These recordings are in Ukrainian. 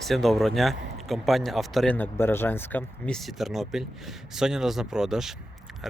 Всім доброго дня. Компанія Авторинок Бережанська місті Тернопіль. Сьогодні на продаж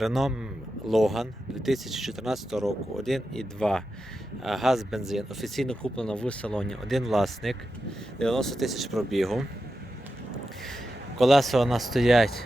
Renault Logan 2014 року 1,2 газ бензин. Офіційно куплено в салоні один власник, 90 тисяч пробігу. Колеса у нас стоять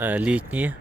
е, літні,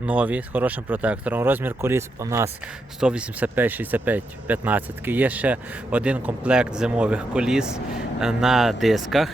нові, з хорошим протектором. Розмір коліс у нас 185 65 15 Є ще один комплект зимових коліс е, на дисках.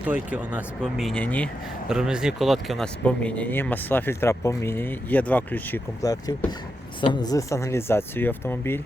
Стойки у нас поміняні, тормозні колодки у нас поміняні, масла фільтра поміняні. Є два ключі комплектів з сигналізацією автомобіль.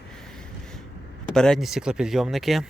Передні стеклопідйомники.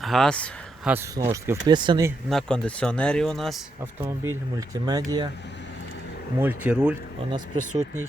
Газ. Газ знову ж таки вписаний. На кондиціонері у нас автомобіль, мультимедіа, мультируль у нас присутній.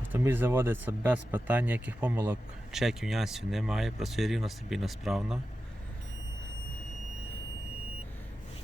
Автомобіль заводиться без питань, ніяких помилок, чеків, нюансів немає, працює рівно, стабільно, справно.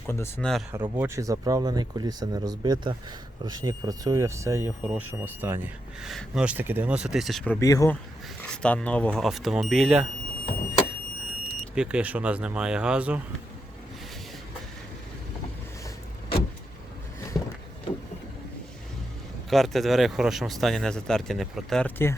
Кондиціонер робочий, заправлений, коліса не розбита, ручник працює, все є в хорошому стані. Знову ж таки, 90 тисяч пробігу, стан нового автомобіля. Пікає, що у нас немає газу. Карти дверей в хорошому стані не затерті, не протерті.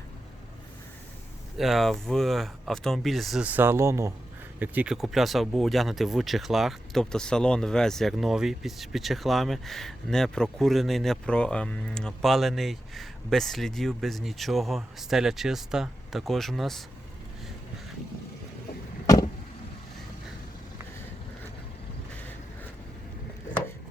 Е, В автомобіль з салону, як тільки куплявся, був одягнутий в чехлах. Тобто салон весь як новий під, під чехлами, не прокурений, не пропалений, без слідів, без нічого. Стеля чиста також у нас.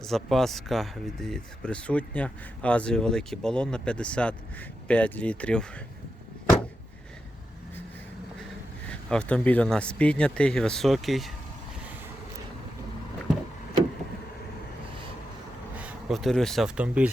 Запаска від присутня, газовий великий балон на 55 літрів. Автомобіль у нас піднятий, високий. Повторюся, автомобіль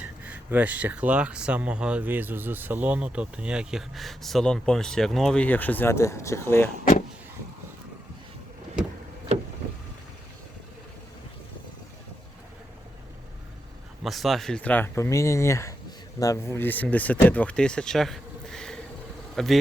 весь чехлах самого виїзду з салону, тобто ніяких салон повністю як новий, якщо зняти чехли. Масла фільтра поміняні на 82 тисячах.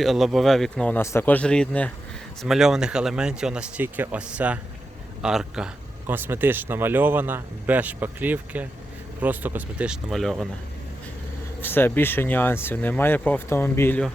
Лобове вікно у нас також рідне. Мальованих елементів у нас тільки ось ця арка. Косметично мальована, без шпаклівки, просто косметично мальована. Все, більше нюансів немає по автомобілю.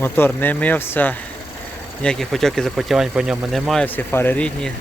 Мотор не мився, ніяких потьоків запотівань по ньому немає, всі фари рідні,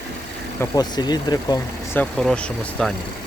капот з циліндриком, все в хорошому стані.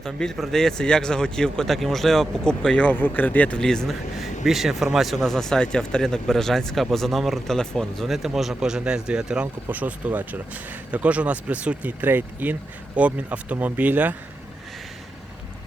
Автомобіль продається як за готівку, так і можлива покупка його в кредит в лізинг. Більше інформації у нас на сайті Авторинок Бережанська або за номером телефону. Дзвонити можна кожен день з 9 ранку по 6 вечора. Також у нас присутній трейд-ін, обмін автомобіля.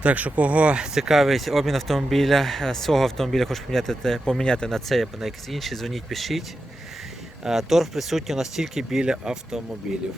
Так що кого цікавить обмін автомобіля, е, свого автомобіля хоче поміняти, поміняти на цей або на якийсь інший, дзвоніть, пишіть. Е, Торг присутній у нас тільки біля автомобілів.